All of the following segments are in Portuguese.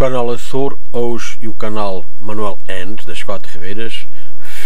canal Açor hoje e o canal Manuel End das Quatro Ribeiras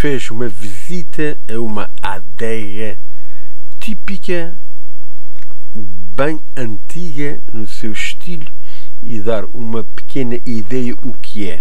fez uma visita a uma adega típica, bem antiga no seu estilo e dar uma pequena ideia o que é.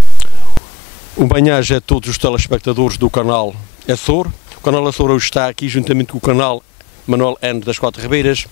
Um banhagem a todos os telespectadores do canal Açor. O canal Açor hoje está aqui juntamente com o canal Manuel N das Quatro Ribeiras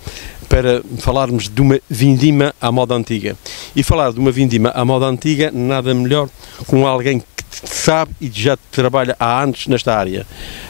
para falarmos de uma vindima à moda antiga. E falar de uma vindima à moda antiga, nada melhor com alguém que sabe e já trabalha há anos nesta área.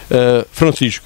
Uh, Francisco,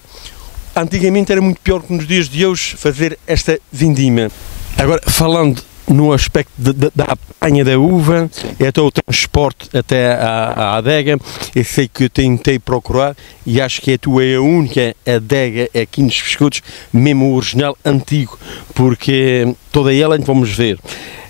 antigamente era muito pior que nos dias de hoje fazer esta vindima. Agora, falando no aspecto de, de, da apanha da uva e até o transporte até à, à adega. Eu sei que tentei procurar e acho que a tua é a única adega aqui nos Pescudos, mesmo o original antigo, porque toda ela vamos ver.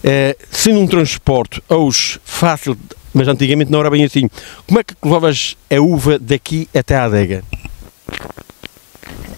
É, sendo um transporte hoje fácil, mas antigamente não era bem assim, como é que levavas a uva daqui até à adega?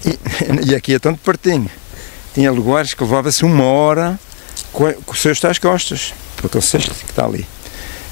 E, e aqui é tanto pertinho. Tinha lugares que levava-se uma hora com, o cesto às costas, porque o cesto que está ali.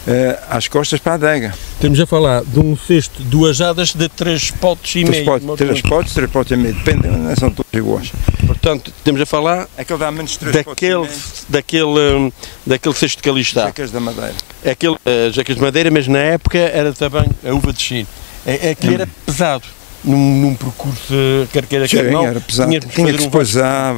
Uh, às costas para a adega. Estamos a falar de um cesto, duas jadas de três potes e três meio. Potes, três potes, três potes e meio, depende, não são todos iguais. Portanto, estamos a falar Aquele dá menos daquele, daquele, daquele cesto que ali está. Jacas da madeira. Aquele, uh, jacas de madeira, mas na época era também a uva de chino. É, é que hum. era pesado. Num, num percurso, quer queira, quer não, era pesado. Tinha que se pesar um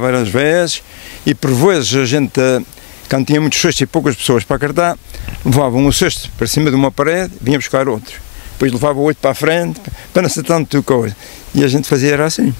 várias vezes e por vezes a gente quando tinha muitos cestos e poucas pessoas para cartar, levavam um cesto para cima de uma parede, vinha buscar outro. Depois levava oito para a frente, para não ser tanto coisa. E a gente fazia era assim.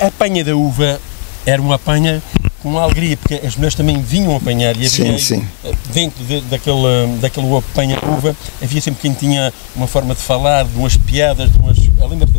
A apanha da uva era uma apanha com alegria, porque as mulheres também vinham apanhar e havia sim, sim. dentro de, daquele, daquele apanha uva, havia sempre quem tinha uma forma de falar, de umas piadas, de umas. Lembra-te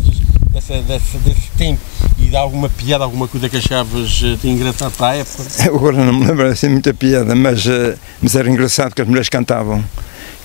dessa, dessa, desse tempo e de alguma piada, alguma coisa que achavas uh, engraçado para a época? Agora não me lembro assim muita piada, mas, uh, mas era engraçado que as mulheres cantavam.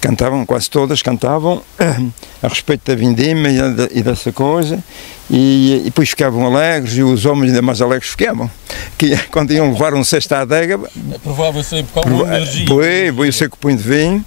Cantavam, quase todas cantavam uh, a respeito da vindima e, da, e dessa coisa, e, e, depois ficavam alegres e os homens ainda mais alegres ficavam. Que quando iam levar um cesto à adega. Provavam sempre com alguma energia. Foi, foi o seco punho de vinho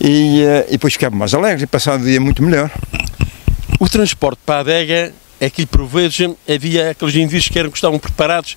e, e depois ficavam mais alegres e passavam o dia muito melhor. O transporte para a adega é que por vezes havia aqueles indivíduos que eram, que estavam preparados,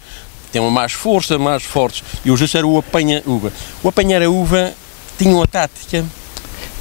tinham mais força, mais fortes, e hoje era o apanha-uva. O apanhar a uva tinha uma tática?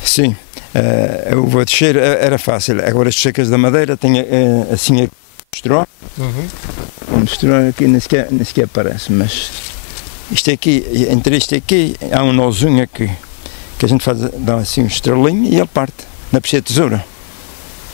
Sim, uh, a uva de cheiro era fácil, agora as secas da madeira tinha uh, assim a misturar, uhum. misturar aqui nem sequer, nem sequer aparece, mas isto aqui, entre isto aqui, há um nozinho aqui, que a gente faz, dá assim um estrelinho e ele parte, na precisa tesoura.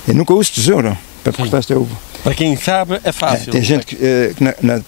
Eu nunca uso tesoura para cortar esta uva. Para quem sabe, é fácil. É, tem gente que, uh, que na, na,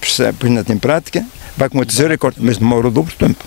não tem prática, vai com uma tesoura e corta, mas demora o dobro do tempo.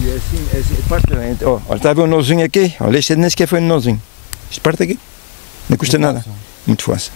E é assim, é assim parte, oh, olha, está a ver um nozinho aqui? Olha, este nem sequer foi um nozinho. Isto parte aqui. Não custa Muito nada. Fácil. Muito fácil.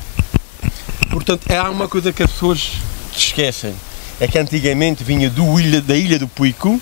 Portanto, há uma coisa que as pessoas esquecem. É que antigamente vinha do ilha, da ilha do Puicu,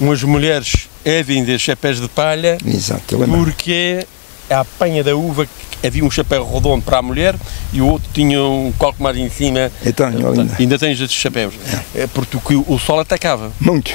umas mulheres a vender chapéus de palha, Exato, porque a apanha da uva havia um chapéu redondo para a mulher e o outro tinha um coque mais em cima. Então, ainda. ainda tens esses chapéus. É. Porque o, sol atacava. Muito.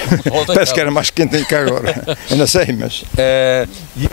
Parece que era mais quente que agora. ainda sei, mas. Uh,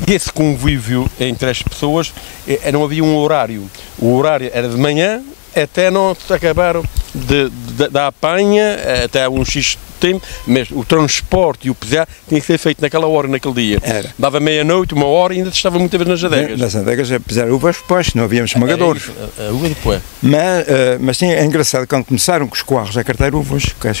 e esse convívio entre as pessoas, eh, não havia um horário. O horário era de manhã até não se acabaram de, de, da apanha, até um X tempo, mas o transporte e o pesar tinha que ser feito naquela hora, naquele dia. Era. Dava meia-noite, uma hora e ainda estava muitas vezes nas adegas. Nas adegas a pesar uvas depois, não havíamos esmagadores. É a, a uva depois. Mas, uh, mas sim, é engraçado, quando começaram com os carros a cartar uvas, com as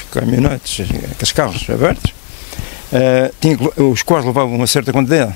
caminhonetes, com os carros abertos, uh, tinha, os carros levavam uma certa quantidade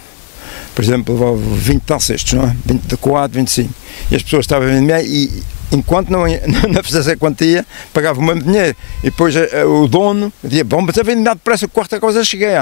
por exemplo, levavam 20 tal cestos, não é? 24, 25. E as pessoas estavam a vender e enquanto não, não fizesse a quantia, pagava o mesmo dinheiro. E depois eh, o dono dizia, bom, mas a vender depressa, o quarto coisa cheguei.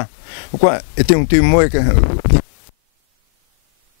Eu tenho um tio meu que...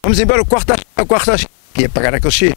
Vamos embora, o quarto quarto está ia pagar aquele cheio.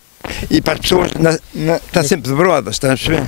E para as pessoas, na, na, está sempre de brodas, está a perceber?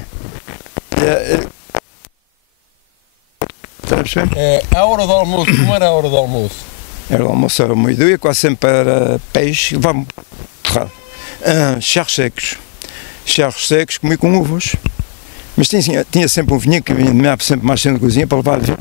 É, está a perceber? É, a hora do almoço, como era a hora do almoço? Era o almoço, era meio-dia, quase sempre para peixe, vamos, ah, charros secos charros secos, comi com uvas. Mas tinha, tinha sempre um vinho que vinha de sempre mais cedo da cozinha para levar vinho.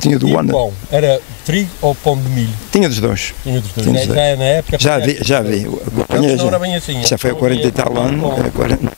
Tinha do E ano. pão? Era trigo ou pão de milho? Tinha dos dois. Tinha dos dois. Tinha Já, dos já é na época. Já vi, já vi. Apanhei já, bem assim. já foi há Não 40 e tal anos. Era 40, Não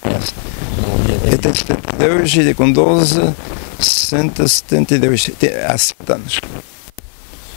havia- eu tenho 72 e com 12, 60, 72. te- Há 7 anos.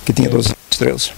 Que tinha 12 estrelas.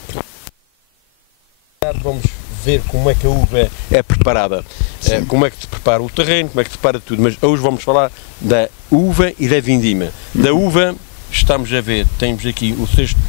Vamos ver como é que a uva é preparada. Sim. Eh, como é que se prepara o terreno, como é que se prepara tudo. Mas hoje vamos falar da uva e da vindima. Da Uhum. uva, estamos a ver, temos aqui o cesto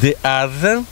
de asa,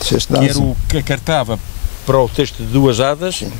Sexto que era o que acartava para o cesto de duas asas. Sim.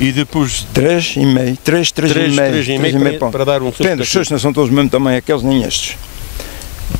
E depois 3 e meio. 3, 3 e 3, meio. 3 e meio para, para dar um cesto. Depende, os seus não são todos do mesmo tamanho, aqueles nem estes.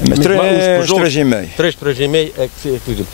Mas Mas lá, uns 3, para os 3 e meio. 3, 3 e meio é que é que- é,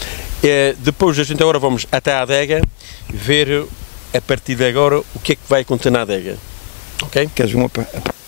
Depois a gente agora vamos até à adega ver a partir de agora o que é que vai acontecer na adega. Ok? Queres uma pa-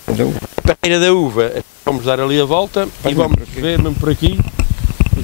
da uva? Parreira da uva, vamos dar ali a volta e Faz vamos mesmo por aqui. ver mesmo por aqui.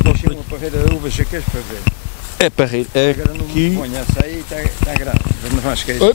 Deixa uma parreira da uva, já queres para ver. É parreira, é aqui. ponha, essa aí está tá grande. Mas não esqueça. Oi.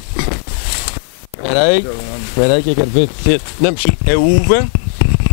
Espera aí, espera aí que eu quero ver. Não, sim, a uva,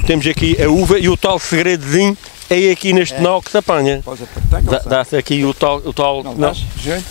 temos aqui a uva e o tal segredozinho é aqui neste É. nó que se apanha. Calça. Dá-se aqui o tal, o tal Não, não? Jeito?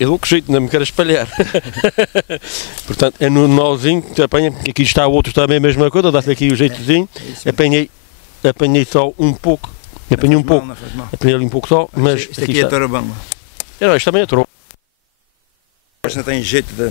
Eu dou que jeito, não me quero espalhar. Portanto, é no nozinho que te apanha. Aqui está o outro também a mesma coisa, dá-se aqui o jeitozinho. É isso. Apanhei, apanhei só um pouco. Apanhei um pouco. Apanhei ali um pouco só, mas Isto aqui aqui é está. Torabama. Não, isto também é tronco. Mas não tem jeito de.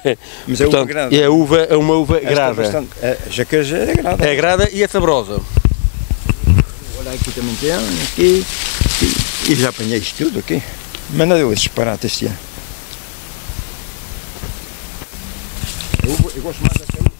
Mas é uva Portanto, grada. é, a uva, é uma uva é grada. bastante- é, Jaqueja é grada. É grada e é saborosa. Olha aqui também tem, aqui. E, e já apanhei isto tudo aqui. Mas não deu esse disparate este ano. Eu, eu gosto mais desta uva.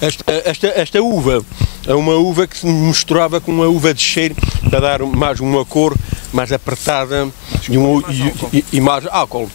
Esta, esta, esta uva é uma uva que se misturava com uma uva de cheiro para dar mais uma cor mais apertada e, um, mais e- álcool. e- e mais álcool.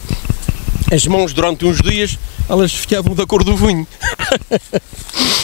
As mãos durante uns dias elas ficavam da cor do vinho.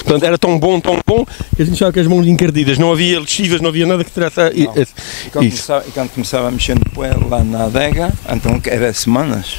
Portanto, era tão bom, tão bom, que a gente achava que as mãos encardidas, não havia lexivas, não havia nada que tirasse a- Não. esse- E quando, Isso. começava, e quando começava a mexer no poel lá na adega, então que era semanas,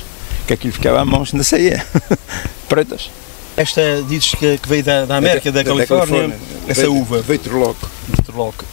que aquilo ficava a mãos na saía. Pretas. Esta dizes que, veio da, da América, da, Califórnia, essa Veio- uva. Veio logo.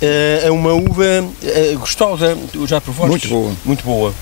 É, é uma uva é, gostosa, tu já provaste? Muito boa. Muito boa.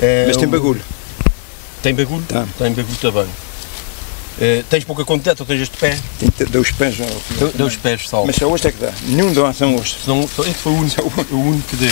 É, Mas tem bagulho. Tem bagulho? Tá. Tem bagulho também. É, tens pouca quantidade, ou tens este pé? Dá os pés. ao- Deu, deu os pés só. Mas só hoje é que dá. Nenhum dá são hoje. Senão, este foi o único, o único que deu.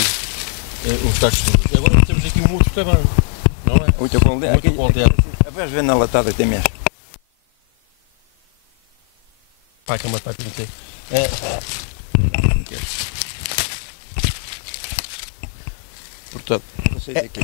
É, os tachos todos. Agora temos aqui um outro também. Não é? Muita qualidade. Muita qualidade. A vez vendo na latada tem mesmo. Pai, que matar aqui tem. É. Portanto, Vocês É. aqui.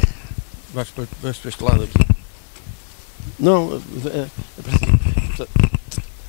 vais para, vais para este lado aqui. Não, é, é,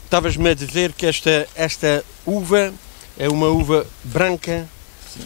estavas-me a dizer que esta, esta uva é uma uva branca. Sim.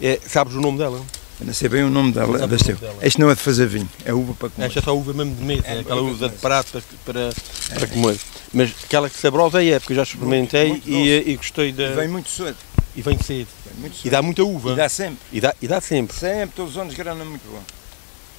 É, sabes o nome dela? Eu não sei bem o nome dela. Deste o nome? Este não é de fazer vinho. É uva para comer. Esta é só uva mesmo de mesa, é, É, aquela uva de prato para, para, para comer. Mas aquela que saborosa é, porque eu já experimentei muito e, e gostei da. E Vem muito cedo. E vem cedo. Vem muito E cedo. dá muita uva. E dá sempre. E dá, e dá sempre. Sempre, todos os anos grana muito bom.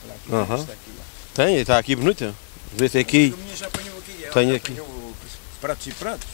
Olha aqui, Aham. esta aqui, ó. Tem, está aqui bonita. Já apanhou aqui. ela Tenho já aqui. apanhou Pratos e pratos.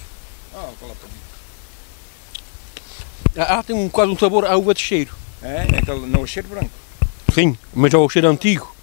Ah, qual é para mim? Ah, tem um, quase um sabor à uva de cheiro. É, é aquele, não, o cheiro branco. Sim, mas é o cheiro antigo.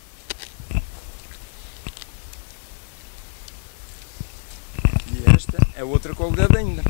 E esta é outra qualidade ainda.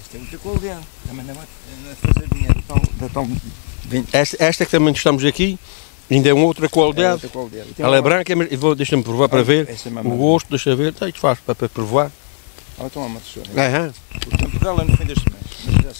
Esta é outra qualidade. Também não é, é fazer é vinho. Esta, esta que também estamos aqui, ainda é uma outra É qualidade. outra qualidade. Ela é uma- branca, mas deixa-me provar para Olha, ver. é O gosto, deixa ver. Tá, isto faz para, para provar. Olha, toma uma tesoura. Aham. O tempo dela é no fim deste mês.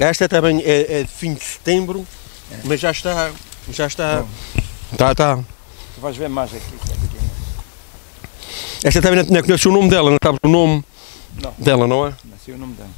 Esta também é, é de fim de setembro, mas já está. Já está. Bom. Tá, tá. Tu vais ver mais aqui. esta também não, conheces o nome dela, não sabes o nome Não. dela, não é? Não sei o nome dela.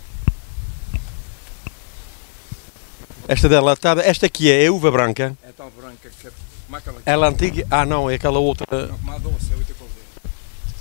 Esta dela está. Esta aqui é, é uva branca. É branca que é como aquela aqui. Ela antiga. Ah não, é aquela outra. Não, como a doce, é outra qualidade.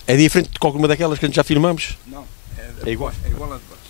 É diferente de qualquer uma daquelas que a gente já filmamos. Não, é, É igual. É igual a de baixo.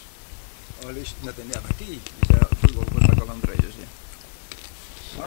Olha, isto não tem nada aqui. Isto é igual para aquela Andreias. já.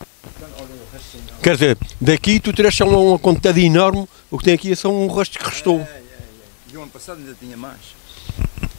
Olha o resto não. Quer dizer, daqui tu tiras uma, uma quantidade enorme, o que tem aqui é só um resto que restou. É, é, é. E o ano passado ainda tinha mais.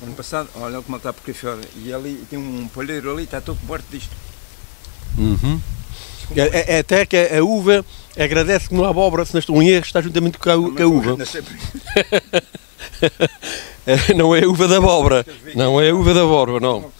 Ano passado, olha como está por fora. E ali tem um palheiro ali, está todo coberto disto. Uhum. É, é- é até que a uva agradece que não há abóbora, se não estou em erro, está juntamente com a, com a uva. Não por- É, Não é a uva da abóbora. Não é a uva da abóbora, não.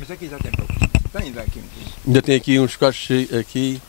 Mas aqui já tem pouco. Tem ainda aqui bocadinho. Ainda tem aqui uns cachos aqui.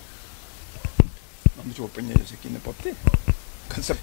Mas eu apanhei aqui, não pode ter.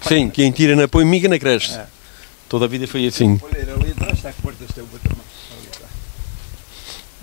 Sim, quem tira na põe miga na cresce. É. Toda a vida foi assim. O palheiro ali atrás está coberto desta uva também.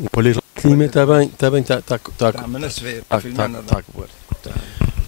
O palheiro cima está bem, está bem, está, está, está, Tá, vê, está, está, está coberto.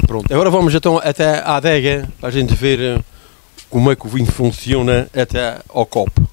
Pronto, agora vamos então até à adega para a gente ver eh, como é que o vinho funciona até ao copo.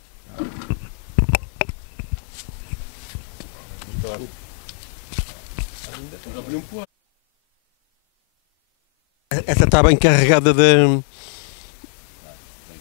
Esta está bem carregada de,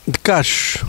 de cachos.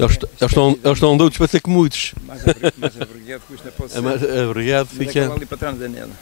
Eles, eles, estão, eles estão doidos para ser comudos. Mais abri- mais abrigado que isto não pode ser. Mais- Obrigado, Mas fica. ali para trás da nela.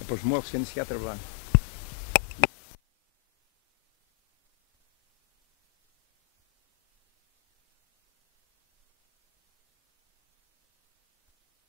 É para os morros que nem sequer trabalham.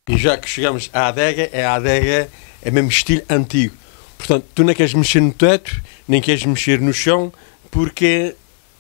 E já que chegamos à adega, é a adega, é mesmo estilo antigo. Portanto, tu não queres mexer no teto, nem queres mexer no chão, porque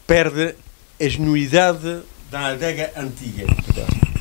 perde a genuidade da adega antiga.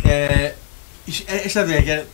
É, esta adega,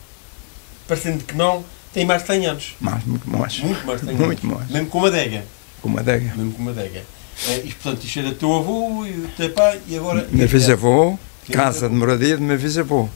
parecendo que não, tem mais de 100 anos. Mais, muito mais. Muito mais de 100 Muito anos. mais. Mesmo com uma adega. Com uma adega. Mesmo com uma adega. É, isto, portanto, isto era teu avô e o teu pai e agora... Meu bisavô, casa de moradia de meu bisavô.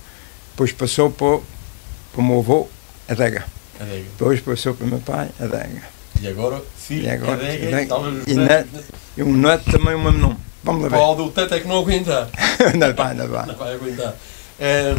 Depois passou para, o- para o meu avô, adega. Adega. Depois passou para o meu pai, adega. E agora, filho, E agora, adega, adega, talvez- e neto. E um neto também, o mesmo nome. Vamos lá ver. Paulo do teto é que não aguenta. Não vai, não vai. Não vai aguentar. Eh,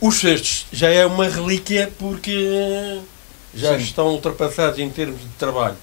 os cestos já é uma relíquia porque já Sim. estão ultrapassados em termos de trabalho.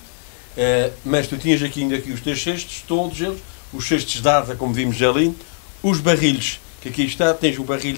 Eh, mas tu tinhas aqui ainda aqui os teus cestos, todos eles, os cestos de asa, como vimos ali, os barrilhos, que aqui está, tens o barril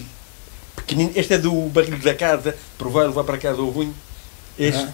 pequenino, este é do barril da casa, provar levar para casa o vinho. Este,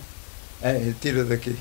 Ah, É, tira daqui.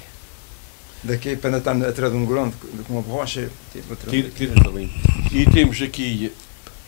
Daqui para não estar atrás de um grão de- com uma borracha. Tira, tira, tira. E temos aqui,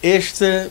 esta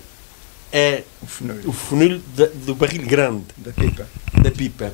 é o funil o funil do barril grande. da pipa. da pipa.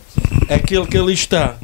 Aquele que ali está,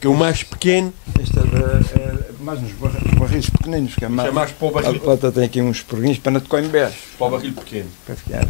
que é o mais pequeno, Este é, de- é mais nos barri- nos barris pequeninos, que é mais. é mais para o barril, A lata tem aqui uns porguinhos para não te beijo. para o barril pequeno. Para ficar.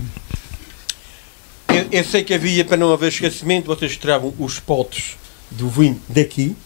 Eu, eu sei que havia, para não haver esquecimento, vocês tiravam os potes do vinho daqui,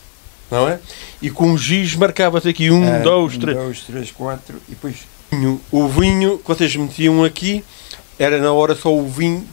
não é? E com o giz marcava-se aqui um, É, dois, um, três. dois, três, quatro e depois vinho. O vinho que vocês metiam aqui era na hora só o vinho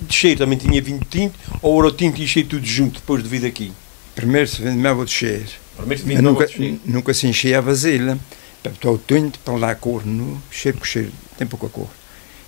de cheiro, também tinha vinho tinto, ou era o tinto e cheiro tudo junto depois de vir aqui? primeiro se vendemava de cheiro. Primeiro Mas nunca, nunca se enchia a vasilha. Para botar o tinto, para lá a cor no cheiro, porque o cheiro tem pouca cor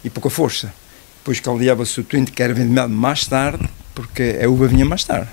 e pouca força. Depois caldeava-se o tinto, que era vendemado mais tarde, porque a uva vinha mais tarde.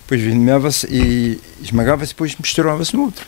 Depois vendemava-se e esmagava-se, depois misturava-se no outro.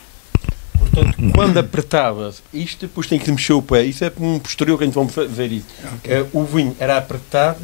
Portanto, quando apertava isto, depois tem que mexer o pé. Isso é um posterior que a gente vamos ver isso. Eh, o vinho era apertado,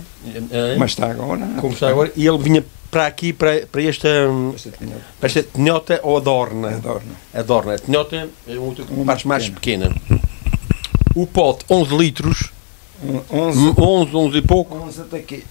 eh, Mas está agora. como está agora, e ele vinha para aqui, para, para esta, hum, para esta tinhota ou adorna. Adorno. Adorna. A tinhota é Uma parte mais mais pequena. O pote, 11 litros, Um- Onze, 11, 11 e pouco. onze até aqui.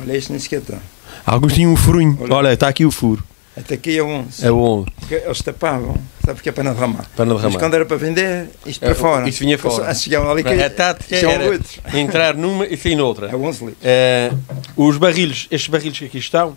Olha, este nem sequer está. Alguns tinham um furinho. Olha. Olha, está aqui o furo. Até aqui é 11. É o 11, Porque eles tapavam, sabe porque é para não derramar. para não Mas derramar. quando era para vender, isto É, para fora. isto vinha fora. Ah, Chegavam ali que A tática é um era litro. entrar numa e sair noutra. É 11 litros. Eh, os barris, estes barris que aqui estão,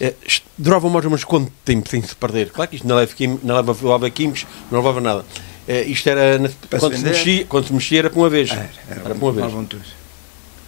est- duravam mais ou menos quanto tempo sem se perder? Claro que isto não leva, quim- não leva, levava químicos, não levava nada. Eh, isto era, na- quando, se mexia, quando se mexia era para uma vez. Era, era, Era para uma vez.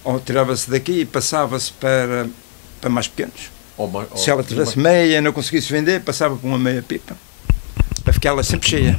Ou tirava-se daqui e passava-se para, para mais pequenos. Ou ou- Se ela tivesse meia e não conseguisse vender, passava para uma meia pipa. Para ficar ela sempre cheia.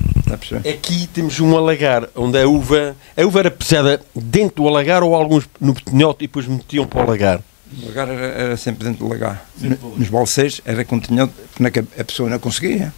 Aqui temos um alagar, onde a uva, a uva era pesada dentro do alagar ou alguns no petinhote e depois metiam para o alagar. O lugar era, era sempre dentro do lagar. Sempre No- do Nos balseiros era com tinhote, porque a pessoa não conseguia.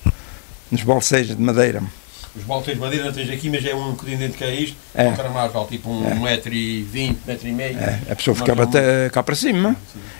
Nos balseiros de madeira. Os balteiros de madeira não tens aqui, mas é um bocadinho dentro que é isto, É. mais alto, tipo um É. metro e vinte, metro e meio. É, a pessoa ficava até cá para cima.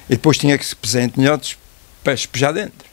E depois tinha que se pesar em tinhotes para espejar dentro.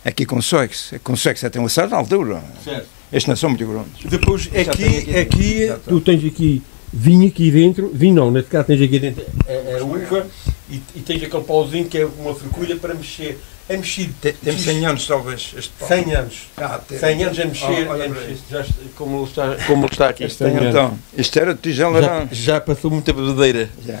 Aqui consegue-se. Consegue-se até uma certa altura. Certo. Estes não são muito grandes. Depois aqui, aqui. aqui, tu tens aqui vinho aqui dentro, vinho não, neste caso tens aqui dentro a, a uva e, e tens aquele pauzinho que é uma freculha para mexer. É mexido. Tem- Temos 100 anos, talvez. Este pau. 100 anos. Ah, tem- 100 anos a mexer, Ah, olha a para mexer. isto. Já está- como, está, como está aqui. Este 100 tem, anos. então. Isto era de tigela, já, já passou muita bebedeira. Já.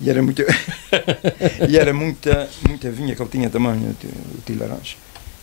E era muita, e era muita, muita vinha que ele tinha também, o laranja.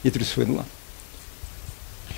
E trouxe foi de lá.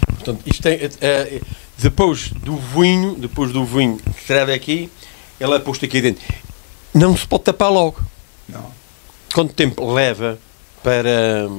Portanto, isto tem, é, é, depois do vinho, depois do vinho que será daqui, ele é posto aqui dentro. Não se pode tapar logo. Não. Quanto tempo leva para,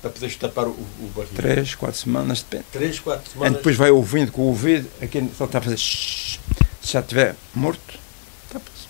para poderes tapar o, o barril? Três, quatro semanas, depende. Três, quatro E semanas. depois vai ouvindo com o ouvido, aqui só está a fazer shhh. Se já estiver morto, tapa-se.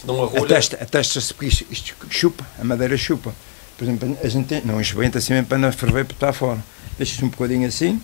Senão a A rolha. testa, a testa se porque isto, isto chupa, a madeira chupa. Por exemplo, a gente tem, não enxebenta assim mesmo para não ferver para estar fora. Deixa-se um bocadinho assim,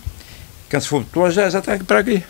quando se for tua já, já está para aqui.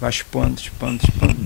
Vai chupando, chupando, chupando.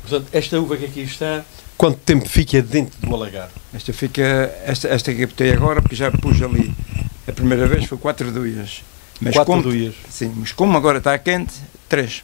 Portanto, esta uva que aqui está, quanto tempo fica dentro do alagar? Esta fica, esta, esta que eu botei agora, porque já pus ali a primeira vez, foi quatro dias. Mas Quatro como, dias. sim, mas como agora está quente, três.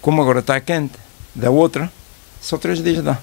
Como agora está quente, da outra, só três dias dá.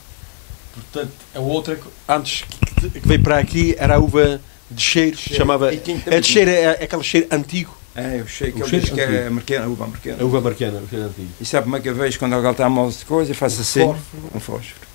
Portanto, a outra, antes que, veio para aqui, era a uva de cheiro, se chamava. É de cheiro, é, é aquele cheiro antigo. É, eu sei que O ele cheiro diz que é americana, uva A americana. uva marcana, o cheiro antigo. E sabe como é que eu vejo quando alguém está a mal de coisa? Eu faço assim, Fósforo. um fósforo.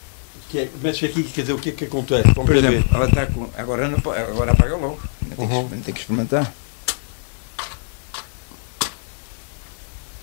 Que é, metes aqui, quer dizer, o que é que acontece? Vamos Por ver. exemplo, ela está com. Agora, não, agora apaga logo. Tem, Uhum. que, tem que experimentar.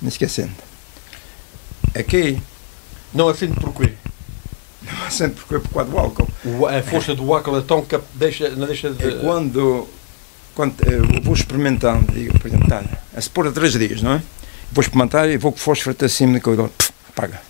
Não esquecendo. Aqui, Não acende porquê? sempre porque é por causa do álcool. O- A força do álcool é tão que deixa, não deixa de. É quando, quando eu vou experimentando, digo, por exemplo, tá, a se pôr a três dias, não é? Vou experimentar e vou com o fósforo até acima do corredor, apaga.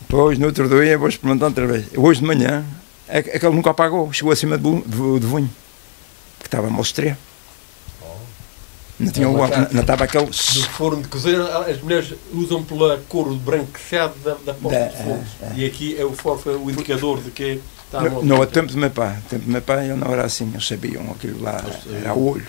Depois, no outro dia, vou experimentar outra vez. Hoje de manhã, é, é que ele nunca apagou, chegou acima do, do, do vinho, que estava a mostrar. Não tinha É o tática. não estava aquele. No forno de cozer, as mulheres usam pela cor branqueada da, da porta Da- do forno. é, é. E aqui é o fósforo, o indicador de que a Não, a tempo do meu pai. A tempo do meu pai, ele não era assim, eles sabiam aquilo lá, era a olho.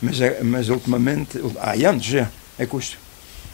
Mas, é- mas ultimamente, há anos já, é custo.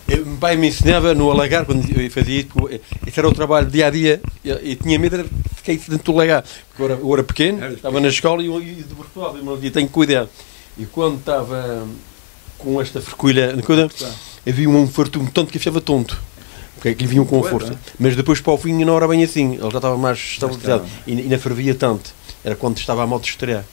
Eu- Meu pai me ensinava no alagar, quando eu fazia isso, porque esse era o trabalho dia a dia, e, tinha medo de ficar dentro do alagar. Porque eu era, eu era pequeno, Eras estava na escola e, eu- e debruçava, e eu dizia, tenho que cuidar. E quando estava com esta coisa, havia um fartume tanto que eu ficava tonto. Porque aquilo vinha com força. é. Mas depois para o fim não era bem assim, ele já estava mais estabilizado e, e não fervia tanto. Era quando estava a moto estrear.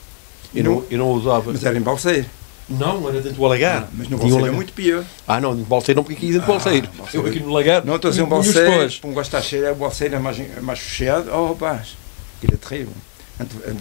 Eu não, eu não usava. Mas era em balseiro. Não, era dentro do alagar. Mas no um balseiro é muito pior. Ah, não, no balseiro não, porque aqui dentro do Ah, balseiro. balseiro. Eu aqui no lagar. Não estou a dizer um balseiro, um gosto cheiro, o balseiro é mais, é mais fechado. Oh, rapaz, aquilo é terrível.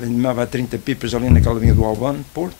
Animava 30 pipas ali naquela linha do Albano, Porto,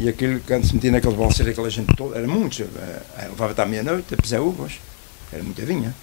e aquilo, quando se metia naquele balseiro, aquela gente toda, era muito, eh, levava até à meia-noite a pisar uvas, era muita vinha.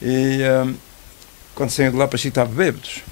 E eh, quando saiam de lá, para si estava bêbados.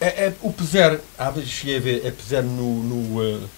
É, é, o pesar, às vezes cheguei a ver, é pesar no, no,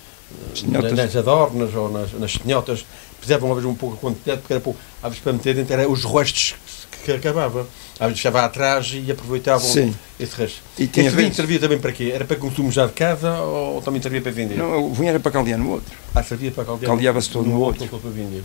Tinhotas. na- nas adornas ou nas, nas tinhotas, pesavam uma vez um pouco a quantidade, porque era pouco, às vezes para meter dentro era os restos que, que acabava. Às vezes estava atrás e aproveitavam Sim. esse resto. E tinha Esse vinho servia também para quê? Era para consumo já de casa ou também servia para vender? Não, o vinho era para caldear no outro. Ah, servia para caldear? Caldeava-se todo no outro. para vender.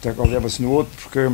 Então caldeava-se no outro, porque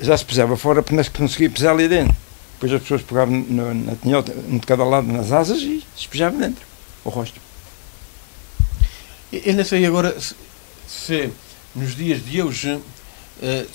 já se pesava fora, se conseguia pesar ali dentro. Depois as pessoas pegavam no- na tinhota, um de cada lado nas asas e despejavam dentro, o rosto. Eu não sei agora se, se nos dias de hoje eh,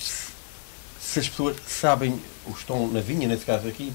se, as pessoas sabem, ou estão na vinha, nesse caso aqui,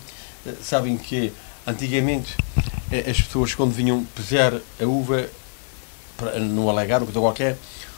eh, sabem que antigamente eh, as pessoas quando vinham pesar a uva no alagar ou qualquer,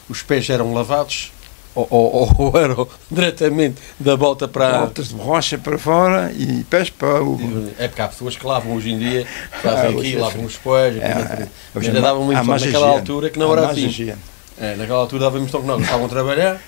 os pés eram lavados ou, ou, ou eram diretamente da volta para. Voltas de borracha para fora e pés para o. É porque há pessoas que lavam hoje em dia, fazem Ah, aqui, é lavam os pés, É, aqui, é, ainda davam mais naquela higiene. altura que não era assim. É, naquela altura dava impressão que não, estavam a trabalhar.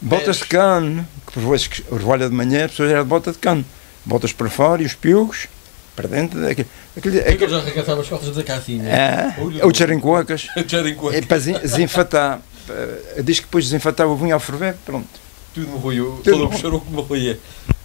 Botas de cano, que por vezes que orvalha de manhã, as pessoas eram de bota de cano. Botas para fora e os piugos para dentro. Aquele, aquele, É que eu já arregaçava as costas da casinha. é, Olha, ou de charincuacas. Já em É para desenfatar. Eh, Diz que depois desenfatava o vinho ao ferver, pronto. Tudo morreu, todo o chorou que morria.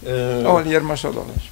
Eh, Olha, era mais saudáveis.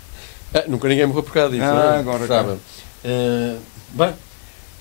ah, nunca ninguém morreu por causa disso, Ah, não é? agora, Sabe? Eh, bem,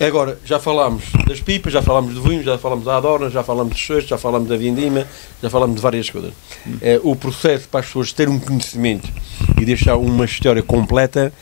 Agora, já falámos das pipas, já falámos do vinho, já falámos da adorna, já falámos dos cheiros, já falámos da vindima, já falámos de várias coisas. É, o processo para as pessoas terem um conhecimento e deixar uma história completa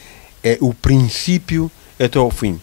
é o princípio até ao fim.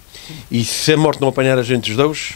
E se a morte não apanhar a gente os dois,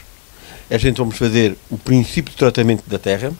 a gente vamos fazer o princípio de tratamento da terra,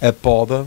a poda,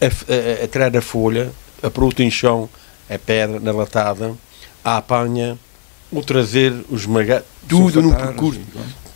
a, a, a tirar a folha, a produto em chão, a pedra na latada, a apanha, o trazer, o esmagar, tudo no percurso,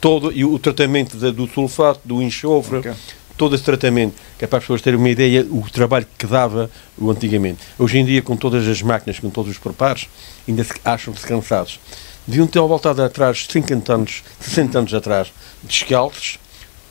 todo, e o tratamento da, do sulfato, do enxofre, okay. Todo esse tratamento, que é para as pessoas terem uma ideia o trabalho que dava o antigamente. Hoje em dia, com todas as máquinas, com todos os preparos, ainda acham-se cansados. Deviam ter voltado atrás, 50 anos, 60 anos atrás, descalços,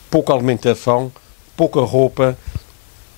pouca alimentação, pouca roupa,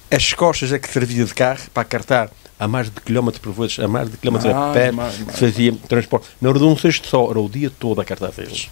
as costas é que servia de carro para cartar a mais de quilómetro por vezes, a mais de quilómetro a pé, se fazia transporte. Não era de um sexto só, era o dia todo a cartar vezes.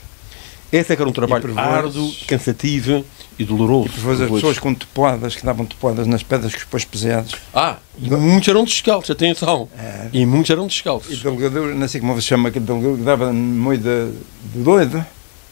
Esse é que era um trabalho árduo, cansativo e doloroso. E por vezes as pessoas com topadas, que davam topadas nas pedras que depois pesados. Ah, e muitos eram descalços, atenção. É. E muitos eram descalços. E o delegador, não sei como se chama aquele delegador, que dava meio de, de doido,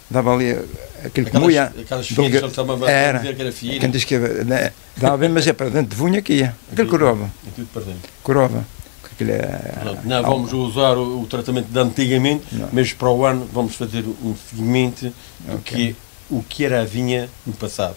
dava ali aquele que moia. Aquelas filhas, era, que era filha. Quem diz que né, dava bem, mas é para dentro de vunha que ia. Aquele corova. É É, não vamos usar o, o, tratamento de antigamente, não. mas para o ano vamos fazer um seguimento do okay. que o que era a vinha no passado.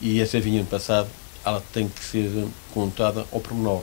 E essa vinha no passado, ela tem que ser contada ao pormenor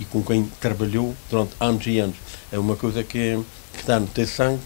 e com quem trabalhou durante anos e anos. É uma coisa que, que está no teu sangue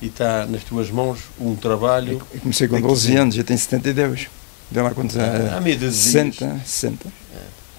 e está nas tuas mãos um trabalho. Eu comecei com 12 anos, já tenho 72. Deu lá quantos anos? Há meio de 60, 60.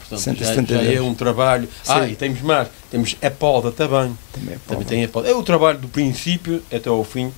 Portanto, já, já, é um trabalho. Sim. Ah, e temos mais. Temos a poda também. Também, é também tem a poda. É o trabalho do princípio até ao fim.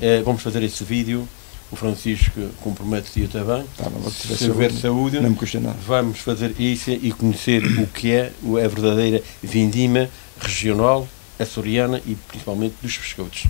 É, vamos fazer esse vídeo. O Francisco compromete-se também. Tá, se houver saúde, não me custa nada. vamos fazer isso e conhecer o que é a verdadeira vindima regional, açoriana e principalmente dos pescoços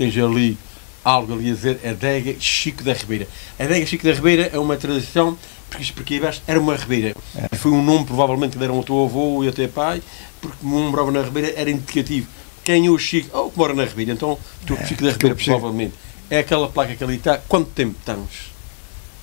tens ali algo ali a dizer, Adega Chico da Ribeira. A Adega Chico da Ribeira é uma tradição, porque isto porque abaixo era uma ribeira. É. Foi um nome provavelmente que deram ao teu avô e ao teu pai, porque morava na ribeira era indicativo. Quem é o Chico? Oh, que mora na ribeira. Então, tu é, Chico da Ribeira, provavelmente. É aquela placa que ali está. Quanto tempo estamos?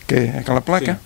Que? Aquela placa? Sim.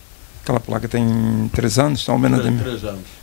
Aquela placa tem 3 anos, ao menos. 3 anos.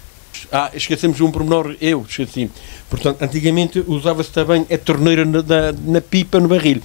Ah, esquecemos um pormenor, eu esqueci. Portanto, antigamente usava-se também a torneira na, na, na, pipa, no barril.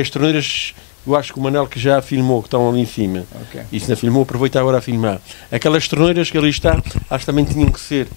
As torneiras, eu acho que o Manel que já filmou, que estão ali em cima. Okay. E se não filmou, aproveita agora a filmar. Aquelas torneiras que ali está, acho que também tinham que ser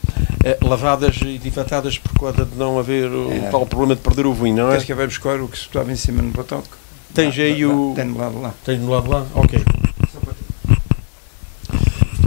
eh, lavadas e desinfetadas por causa de não haver o é. tal problema de perder o vinho, não é? Queres que vai buscar o que estava em cima no batoque? Tens aí o. Tem no lado lá. Tens no lado lá? Ok.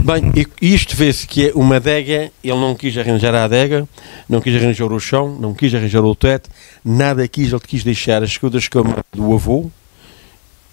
Bem, isto vê-se que é uma adega, ele não quis arranjar a adega, não quis arranjar o chão, não quis arranjar o teto, nada quis, ele quis deixar as coisas como do avô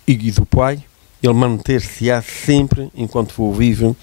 e do pai, ele manter-se-á sempre, enquanto for vivo,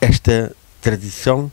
esta tradição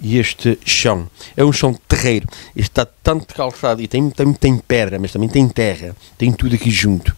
e este chão. É um chão terreiro, está tanto calçado e tem, tem, tem pedra, mas também tem terra, tem tudo aqui junto.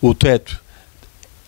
O teto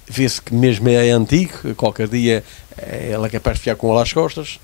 vê-se que mesmo é antigo, qualquer dia eh, ela é capaz de ficar com ela às costas,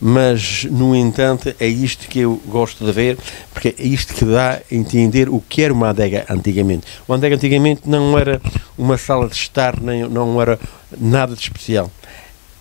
mas no entanto é isto que eu gosto de ver, porque é isto que dá a entender o que era uma adega antigamente. Uma adega antigamente não era uma sala de estar, nem, não era nada de especial.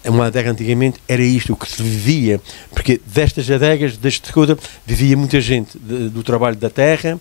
Uma adega antigamente era isto, o que se vivia, porque destas adegas, deste coisa, vivia muita gente de, do trabalho da terra,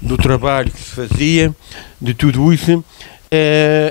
do trabalho que se fazia, de tudo isso,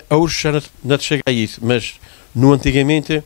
hoje já não, chega a isso, mas no antigamente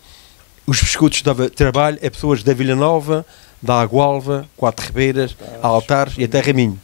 os pescudos davam trabalho a pessoas da Vila Nova, da Agualva, Quatro Ribeiras, Altares e até Raminho.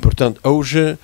Portanto, hoje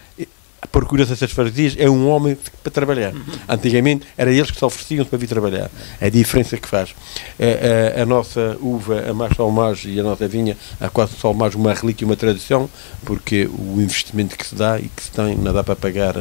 a procura dessas freguesias é um homem para trabalhar. Antigamente era eles que se ofereciam para vir trabalhar. É a diferença que faz. A, a, a nossa uva, a mais mais e a nossa vinha, a quase mais uma relíquia, uma tradição, porque o investimento que se dá e que se tem não dá para pagar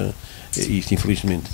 isso infelizmente.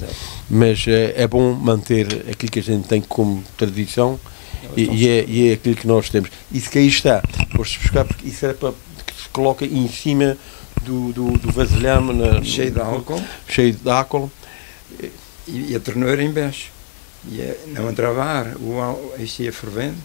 Mas é, é bom manter aquilo que a gente tem como tradição e, e, é, e é aquilo que nós temos. Isso que aí está, foste buscar, porque isso era para que se coloca em cima do, do, do vasilhame na, cheio de álcool. Cheio de álcool. E, e a torneira em baixo. E é, não entrava ar, o, isto ia fervendo.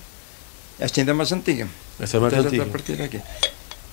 Esta ainda é mais antiga. Esta é mais antiga. A partir daqui.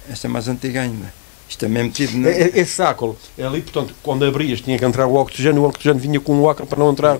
Esta é mais antiga ainda. Isto é mesmo metido na... É- é- Esse sáculo, é ali, portanto, quando abrias tinha que entrar o oxigênio, o oxigênio vinha com o ácido para não entrar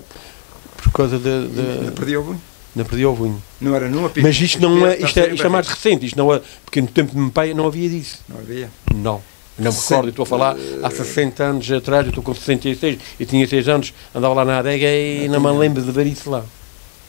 por causa de. de perdi o vinho. Não perdia o vinho. Não era numa Mas isto não é, isto é, isto é mais recente, isto não é, porque no tempo de meu pai não havia disso. Não havia. Não. Não me recordo, estou a falar há 60 anos atrás, eu estou com 66, e tinha 6 anos, andava lá na adega e não me lembro de ver isso lá.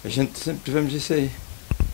A gente sempre tivemos isso aí.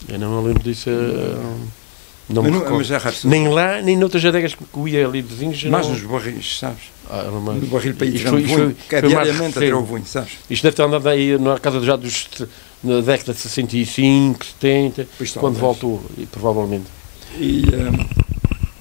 Eu não me lembro disso. eh, Não me mas, não, recordo. mas é raro. Nem lá, nem noutras adegas que eu ia ali vizinhos. Mais não- nos barris, sabes? Ah, mais- No barril para ir Isto isto foi- Que é diariamente a recente. tirar o vinho, sabes? Isto deve ter andado aí na casa já dos. Na década de 65, 70, Pois quando voltou, e provavelmente. E, hum,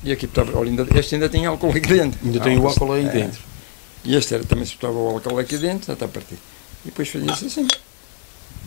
e aqui estava, olha, ainda, este ainda tem álcool aqui dentro. Ainda tem o Álcool, aí é. dentro. E este era, também se botava o álcool aqui dentro, já está a partir. E depois fazia-se assim.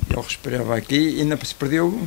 Ele respirava aqui e ainda se perdeu.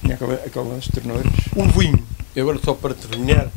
Tinha aquela- aquelas ternouras. O vinho, agora só para terminar,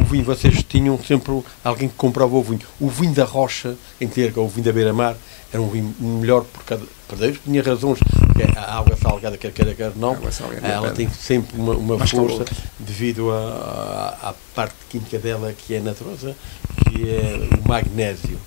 o vinho, vocês tinham sempre alguém que comprava o vinho. O vinho da Rocha, em Terga, o vinho da Beira-Mar, era um vinho melhor por cada. Por Deus, tinha razões, porque a água salgada, quer queira, quer não, salgada, ela tem sempre uma, uma força calor. devido à, parte química dela que é naturosa, que é o magnésio.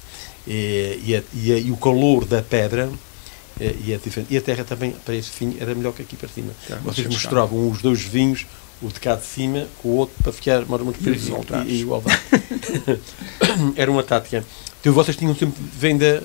E, e, a- e a- e o calor da pedra e, é diferente. e a terra também, para esse vinho, era melhor que aqui para cima. Já, Vocês mas misturavam os dois vinhos, o de cá de cima com o outro, para ficar mais ou menos e igualdade. era uma tática. Então vocês tinham sempre venda,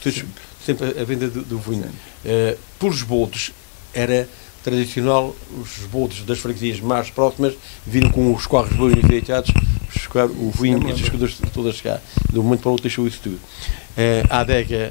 vocês, sempre a, a venda do, do vinho. Sempre. Eh, pelos boldos, era tradicional, os boldos das freguesias mais próximas viram com os carros bem enfeitados buscar o vinho Sim, e as coisas todas cá. De um momento para o outro deixou isso tudo. Eh, a adega,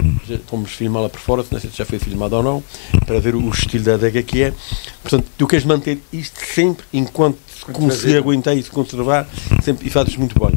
vamos filmá-la por fora, não sei se já foi filmada ou não, para ver o estilo da adega que é. Portanto, tu queres manter isto sempre enquanto conseguir aguentar e se conservar, sempre, e fazes muito bem.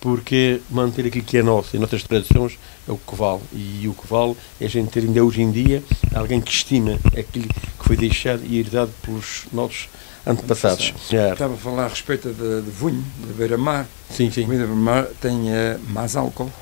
Porque manter aquilo que é nosso e nossas tradições é o que vale. E o que vale é a gente ter ainda hoje em dia alguém que estima aquilo que foi deixado e herdado pelos nossos antepassados. É, Estava a falar a respeito de, de vinho, de beira-mar. sim, sim. de beira-mar tem eh, mais álcool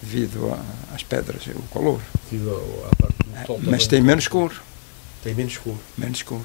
devido a- às pedras, o calor. Mas tem menos cor. tem menos cor. menos cor.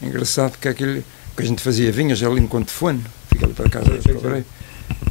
Engraçado que aquele que a gente fazia vinhas ali Conte Fuano, fica ali para casa Sim, do sim,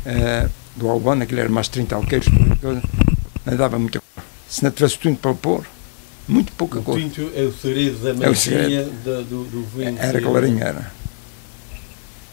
Eh, do Albano, aquilo era mais 30 alqueiros, coisa, não dava muita cor. Se não tivesse tinto para pôr, muito pouca O cor. tinto é o segredo da É o segredo. da- do, do vinho. Era clarinho, era.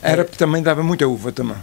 Era porque também dava muita uva também.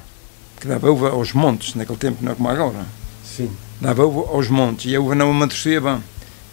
Que dava uva aos montes, naquele tempo, não é como agora. Sim. Dava uva aos montes e a uva não amadurecia bem.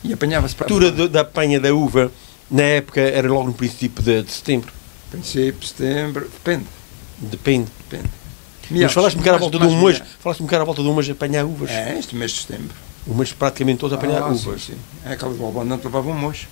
E apanhava-se A para. altura do- da apanha da uva, na época, era logo no princípio de, de setembro. Princípio, setembro, depende. Depende. Mas falaste-me que era à volta de um mês, falaste-me que era à volta de um mês a apanhar uvas. É, este mês de setembro. Um mês praticamente todo a apanhar Ah, uvas. sim, sim. É aquela do não levava um mocho.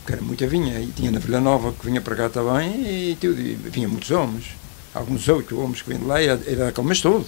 Porque era muita vinha. E tinha na Vila Nova que vinha para cá também e, tudo, e vinha muitos homens. Alguns oito homens que vinham de lá e era, aquele mês todo.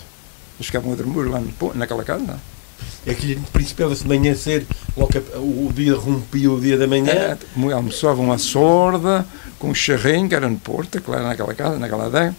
Eles ficavam a dormir lá no, naquela casa. Aquilo principiava-se de manhã cedo, logo a- o, dia rompia o dia da manhã. É, almoçavam à sorda, com um charrinho, que era no Porto, claro, naquela casa, naquela adega,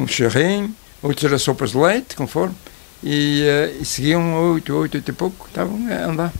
um charrinho, outros era sopas de leite, conforme, e, eh, e seguiam oito, oito, oito e pouco, estavam a andar.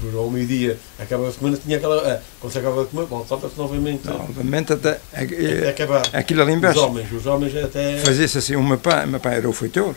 Por ao meio-dia, acabava a semana, tinha aquela. ah, quando se acabava de comer, voltava-se novamente Novamente até, até eh, acabar. aquilo ali Os embaixo. homens, os homens até. Fazia-se assim, o meu pai, meu pai era o feitor,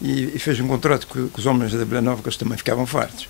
e, e fez um contrato com, com os homens da Vila Nova, que eles também ficavam fartos.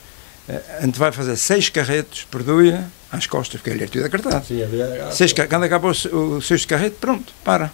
Eh, A gente vai fazer seis carretos por dia às costas, porque ele era tudo acartado. Sim, havia. Seis, quando acabou o, o sexto carreto, pronto, para.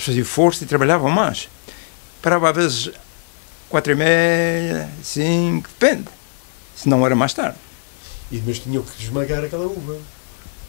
Faziam força e trabalhavam mais. Parava às vezes quatro e meia, cinco, depende. Se não era mais tarde. E, mas tinham que esmagar aquela uva.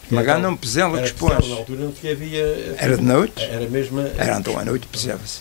Esmagar não, pesela que expôs. na altura não havia. Era de noite. Era mesmo. Era então à noite, pesava-se.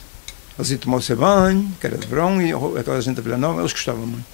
Eles iam tomar o seu banho, que era de verão, e aquela gente da Vila Nova, eles gostavam muito.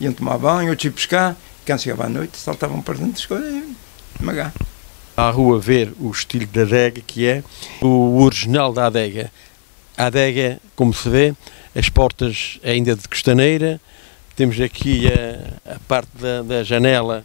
Iam tomar banho, outros iam pescar, quando chegava à noite, saltavam para dentro das coisas e esmagar. À rua ver o estilo da adega que é o original da adega. A adega, como se vê, as portas ainda de costaneira, temos aqui a, a parte da, da janela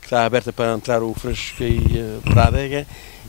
que está aberta para entrar o fresco aí eh, para a adega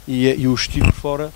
e, eh, e o estilo fora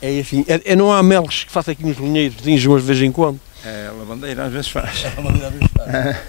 é assim. É, é- não há melos que façam aqui uns linheiros, de vez em quando. É, a lavandeira às vezes faz. É uma maneira de fazer.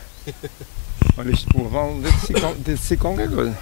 Olha, isto pulvão deve ser qualquer coisa.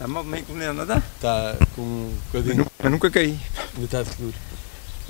Está mal meio que nem a nadar. Está com um bocadinho nu- mas nunca caí. de metade de duro.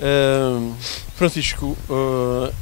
Uh, Francisco, uh,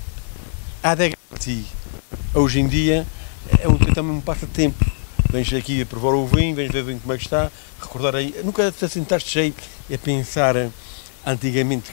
a adega ti, hoje em dia é um, também um passatempo. Vens aqui a provar o vinho, vens ver como é que está, recordar aí. Nunca te sentaste aí a pensar antigamente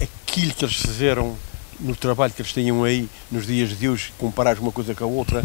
aquilo que eles fizeram no trabalho que eles tinham aí nos dias de hoje, comparares uma coisa com a outra.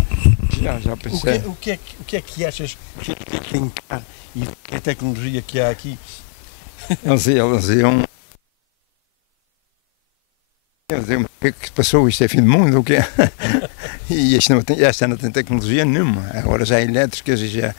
Já, já pensei. O que, é, o que, é, o que, é que achas que tem cá e a tecnologia que há aqui? Eles, eles iam. Eles diziam, o que é que passou? Isto é fim do mundo? O que é? E este não tem, esta não tem tecnologia nenhuma. Agora já é elétricas e já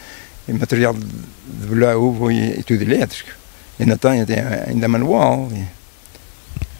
é material de, bolhar uva e, e, tudo elétrico. Ainda tem, tem ainda manual. E,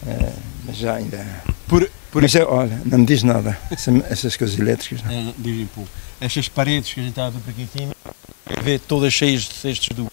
é, mas já ainda. Por, por... Mas olha, não me diz nada, essas coisas elétricas. Não. É, dizem pouco. Estas paredes que a gente está a ver por aqui em cima, vê todas cheias de cestos do.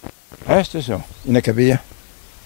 Estas são. E na cabia?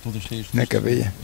Todas cheias de Na cabia.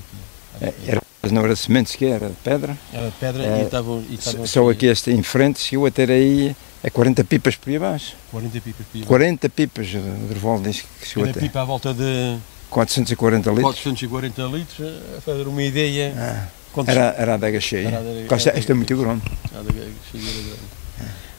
É, era, não era de cimento sequer, era de pedra. Era de pedra é, e estavam. Só aqui este em frente chegou a ter aí é 40 pipas por aí abaixo. 40 pipas por aí 40 pipas, o Derval diz que chegou Cada a ter. pipa à volta de. 440 litros. 440 litros, a fazer uma ideia. Ah, era, era a adega cheia. Era a adega, esta é muito grande. A adega cheia era grande.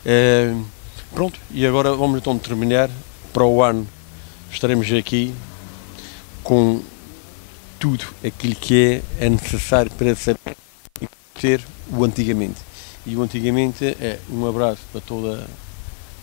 É, pronto, e agora vamos então terminar. Para o ano estaremos aqui com tudo aquilo que é, é necessário para saber ter o antigamente. E o antigamente é um abraço para toda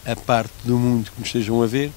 a parte do mundo que nos estejam a ver,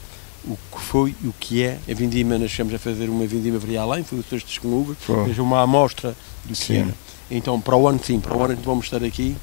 o que foi e o que é a vindima. Nós chegamos a fazer uma vindima veria além, foi o com uvas, seja uma amostra do que era. Então, para o ano, sim, para o ano vamos estar aqui,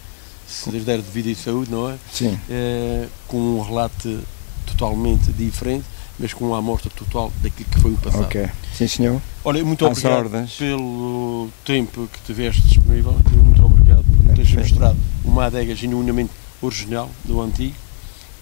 se Deus der de vida e saúde, não é? Sim. É, com um relato totalmente diferente, mas com uma amostra total daquilo que foi o passado. Ok, sim senhor. Olha, muito Às obrigado ordens. pelo tempo que tiveste disponível, muito obrigado por teres mostrado uma adega genuinamente original do antigo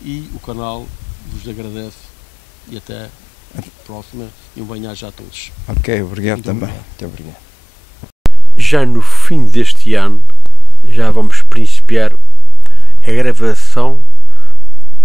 e o canal vos agradece e até a próxima e um bem-aja a todos. Ok, obrigado muito também. Obrigado. Muito obrigado. Já no fim deste ano, já vamos principiar a gravação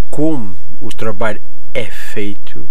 como o trabalho é feito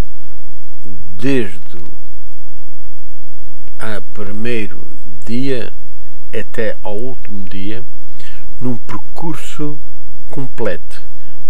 desde o primeiro dia até ao último dia num percurso completo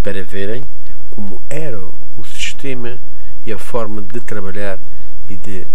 para verem como era o sistema e a forma de trabalhar e de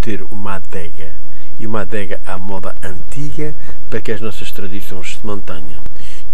ter uma adega e uma adega à moda antiga para que as nossas tradições se mantenham.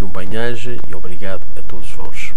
E um banhagem e obrigado a todos vós.